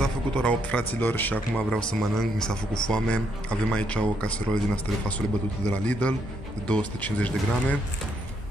S-a făcut ora 8, fraților, și acum vreau să mănânc, mi s-a făcut foame. Avem aici o caserolă din asta de fasole bătute de la Lidl, de 250 de grame.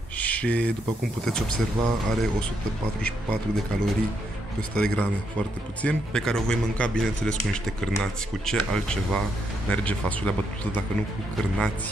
Și după cum puteți observa, are 144 de calorii pe 100 de grame, foarte puțin, pe care o voi mânca, bineînțeles, cu niște cârnați. Cu ce altceva merge fasolea bătută dacă nu cu cârnați?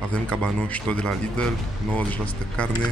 Avem cabanoși tot de la Lidl, 90% carne.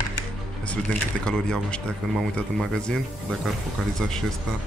Hai să vedem câte calorii au ăștia, că nu m-am uitat în magazin. Dacă ar focaliza și ăsta,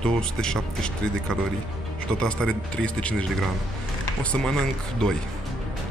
273 de calorii. Și tot asta are 350 de grame. O să mănânc 2.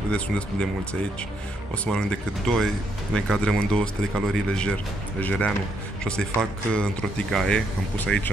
Vedeți, sunt destul de mulți aici. O să mănânc decât 2. Ne încadrăm în 200 de calorii lejer, lejereanu. Și o să-i fac uh, într-o tigaie. Am pus aici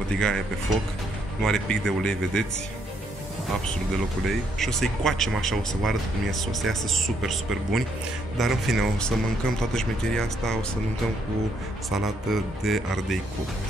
o tigaie pe foc. Nu are pic de ulei, vedeți? absolut deloc ulei și o să-i coacem așa, o să vă arăt cum e, o să iasă super, super buni, dar în fine, o să mâncăm toată șmecheria asta, o să mâncăm cu salată de ardei copt.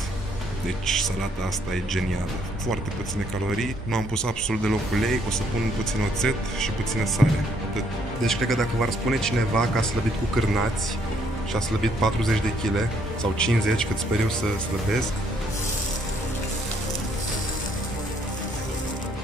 Deci salata asta e genială. Foarte puține calorii, nu am pus absolut deloc ulei, o să pun puțin oțet și puțină sare. Atât. Deci cred că dacă v-ar spune cineva că a slăbit cu cârnați și a slăbit 40 de kg sau 50 cât sper eu să slăbesc,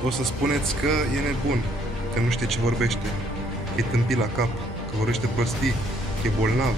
o să spuneți că e nebun, că nu știe ce vorbește, e tâmpit la cap, că vorbește prostii, că e bolnav,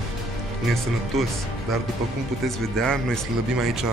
nu e sănătos, dar după cum puteți vedea, noi slăbim aici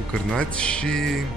cu cârnați și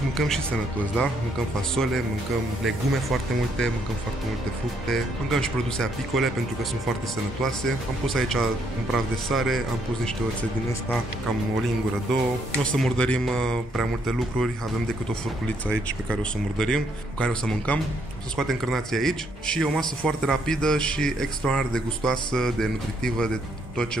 mâncăm și sănătos, da? Mâncăm fasole, mâncăm legume foarte multe, mâncăm foarte multe fructe, mâncăm și produse apicole pentru că sunt foarte sănătoase. Am pus aici un praf de sare, am pus niște oțet din ăsta, cam o lingură, două. Nu o să murdărim uh, prea multe lucruri, avem decât o furculiță aici pe care o să o murdărim, cu care o să mâncăm. O să scoatem cârnații aici și e o masă foarte rapidă și extraordinar de gustoasă, de nutritivă, de tot ce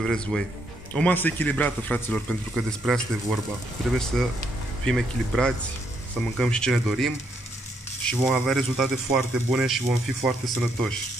vreți voi. O masă echilibrată, fraților, pentru că despre asta e vorba. Trebuie să fim echilibrați, să mâncăm și ce ne dorim și vom avea rezultate foarte bune și vom fi foarte sănătoși.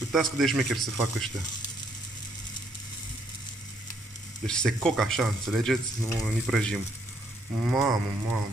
Uitați cât de șmecher se fac ăștia. Deci se coc așa, înțelegeți? Nu ni prăjim. Mamă, mamă.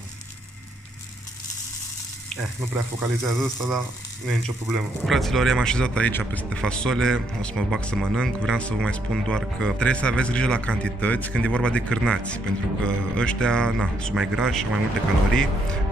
Eh, nu prea focalizează asta, dar nu e nicio problemă. Fraților, i-am așezat aici peste fasole, o să mă bag să mănânc. Vreau să vă mai spun doar că trebuie să aveți grijă la cantități când e vorba de cârnați, pentru că ăștia, na, sunt mai grași, au mai multe calorii,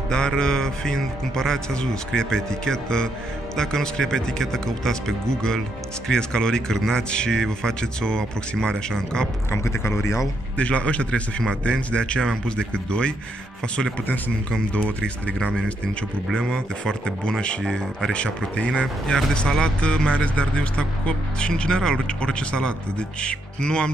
dar uh, fiind cumpărați, ați văzut, scrie pe etichetă, dacă nu scrie pe etichetă, căutați pe Google, scrieți calorii cârnați și vă faceți o aproximare așa în cap, cam câte calorii au. Deci la ăștia trebuie să fim atenți, de aceea mi-am pus decât 2. Fasole putem să mâncăm 2-300 de grame, nu este nicio problemă, e foarte bună și are și proteine. Iar de salată, mai ales de ardei ăsta copt și în general orice salată, deci nu am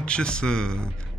ce să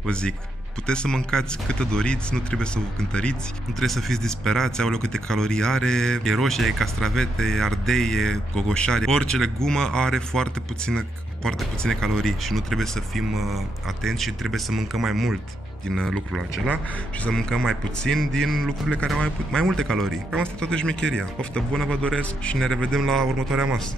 vă zic. Puteți să mâncați câtă doriți, nu trebuie să vă cântăriți, nu trebuie să fiți disperați, au câte calorii are, e roșie, e castravete, e ardei, e gogoșari, orice legumă are foarte puține, foarte puține calorii și nu trebuie să fim uh, atenți și trebuie să mâncăm mai mult din uh, lucrul acela și să mâncăm mai puțin din lucrurile care au mai, mai multe calorii. Cam asta e toată șmecheria. Poftă bună vă doresc și ne revedem la următoarea masă.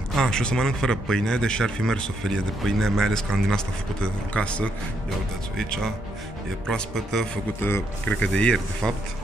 Ah, și o să mănânc fără pâine, deși ar fi mers o felie de pâine, mai ales că am din asta făcută în casă. Ia uitați aici, e proaspătă, făcută, cred că de ieri, de fapt,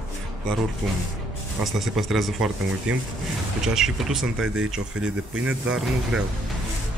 dar oricum Asta se păstrează foarte mult timp. Deci aș fi putut să-mi tai de aici o felie de pâine, dar nu vreau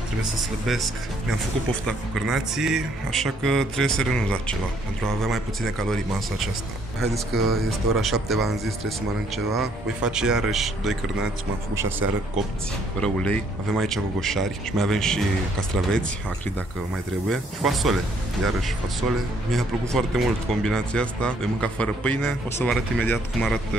trebuie să slăbesc. Mi-am făcut pofta cu cârnații, așa că trebuie să renunț la ceva, pentru a avea mai puține calorii masa aceasta. Haideți că este ora 7, v-am zis, trebuie să mănânc ceva. Voi face iarăși doi cârnați, m-am făcut și aseară, copți, fără ulei. Avem aici gogoșari și mai avem și castraveți, acri dacă mai trebuie. Și fasole, iarăși fasole. Mi-a plăcut foarte mult combinația asta. Voi mânca fără pâine. O să vă arăt imediat cum arată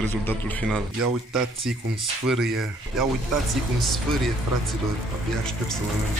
rezultatul final. Ia uitați cum sfârie. Ia uitați cum sfârie, fraților. Abia aștept să mănânc.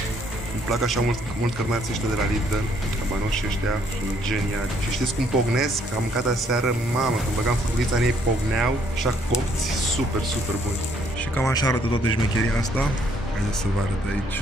Îmi plac așa mult, mult cărnații ăștia de la Lidl, cabanoșii ăștia, sunt geniali. Și știți cum pognesc? Am mâncat aseară, mamă, când băgam furculița în ei, pogneau, așa copți, super, super buni. Și cam așa arată toată șmecheria asta. Haideți să vă arăt aici.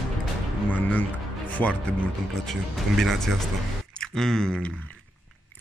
Mănânc foarte mult, îmi place combinația asta. Mmm.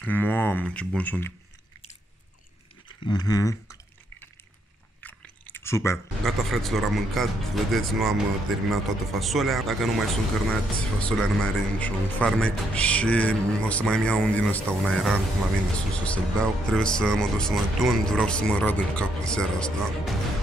Mamă, ce bun sunt. Mhm. Mm Super. Gata, fraților, am mâncat. Vedeți, nu am uh, terminat toată fasolea. Dacă nu mai sunt cărnați, fasolea nu mai are niciun farmec și o să mai iau un din ăsta, un aeran, la mine sus, să-l beau. Trebuie să mă duc să mă tund, vreau să mă rad în cap în seara asta,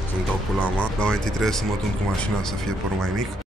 când dau cu lama. Dar mai întâi trebuie să mă tund cu mașina să fie por mai mic.